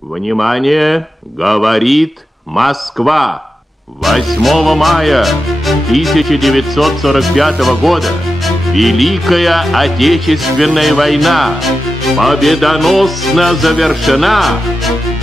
Внимание! Говорит Москва! 8 мая 1945 года Великая Отечественная война победоносно завершена.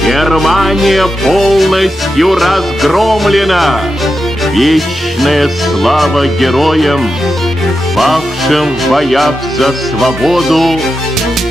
Германия полностью разгромлена. Вечная слава героям, павшим в боях за свободу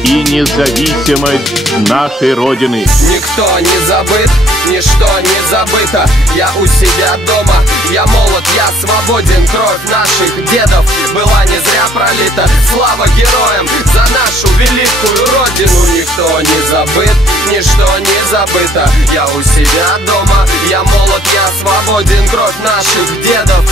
и независимость нашей Родины. Никто не забыт, ничто не забыто. Я у себя дома, я молод, я свободен. Кровь наших дедов была не зря пролита. Слава героям за нашу великую Родину. Никто не забыт, ничто не забыто. Я у себя дома, я молод, я свободен. Кровь наших дедов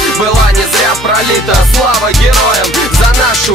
была не зря пролита. Слава героям за нашу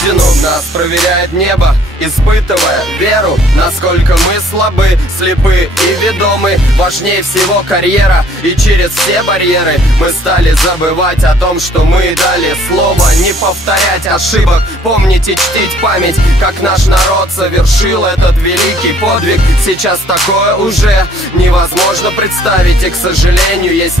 Нас проверяет небо, испытывая веру Насколько мы слабы, слепы и ведомы. Важнее всего карьера и через все барьеры Мы стали забывать о том, что мы дали слово. Не повторять ошибок, помнить и чтить память Как наш народ совершил этот великий подвиг. Сейчас такое уже невозможно представить И, к сожалению, есть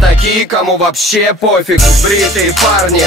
такие, кому вообще пофиг. Бритые парни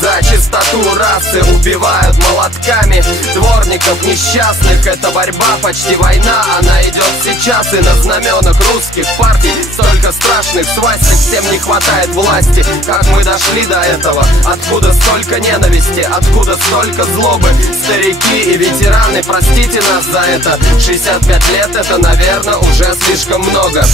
за чистоту расы Убивают молотками дворников несчастных Это борьба, почти война, она идет сейчас И на знаменах русских партий Столько страшных свастик, всем не хватает власти Как мы дошли до этого? Откуда столько ненависти? Откуда столько злобы? Старики и ветераны, простите нас за это 65 лет это, наверное, уже слишком много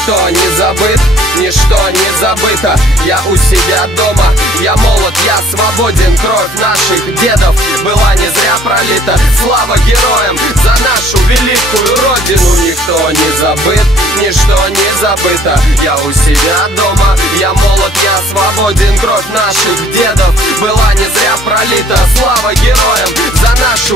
Никто не забыт, ничто не забыто. Я у себя дома, я молод, я свободен. Кровь наших дедов была не зря пролита. Слава героям за нашу великую родину. Никто не забыт, ничто не забыто. Я у себя дома, я молод, я свободен. Кровь наших дедов была не зря пролита. Слава героям за нашу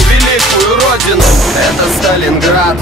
великую родину. Это Сталинград,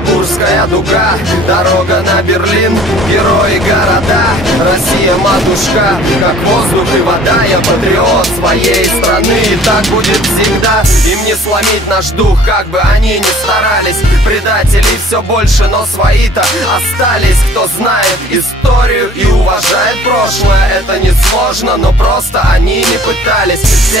Курская дуга Дорога на Берлин, герои города Россия матушка, как воздух и вода Я патриот своей страны. И так будет всегда. Им не сломить наш дух, как бы они ни старались. Предателей все больше, но свои-то остались. Кто знает историю и уважает прошлое Это не сложно, но просто они не пытались. Все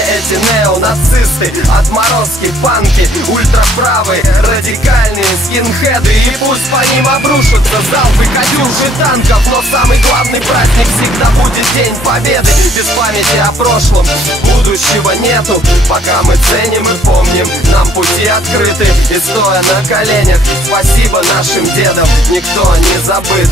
эти неонацисты, отморозки, панки Ультраправые, радикальные скинхеды. И пусть по ним обрушатся залпы катюши танков Но самый главный праздник всегда будет День Победы. Без памяти о прошлом будущего нету. Пока мы ценим и помним, нам пути открыты. И стоя на коленях, спасибо нашим дедам. Никто не забыт,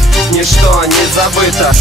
ничто не забыто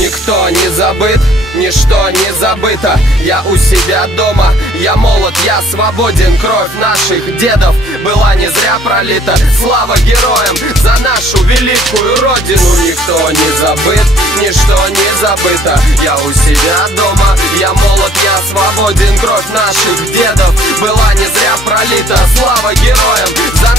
Никто не забыт, ничто не забыто. Я у себя дома, я молод, я свободен. Кровь наших дедов была не зря пролита. Слава героям за нашу великую родину. Никто не забыт, ничто не забыто. Я у себя дома, я молод, я свободен. Кровь наших дедов была не зря пролита. Слава героям за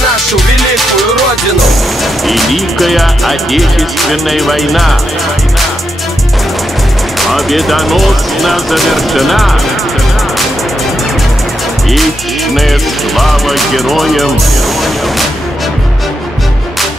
нашу великую родину. Великая Отечественная война победоносно завершена. Вечная слава героям,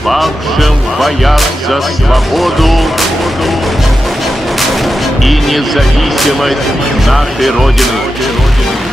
павшим в боях за свободу и независимость нашей Родины.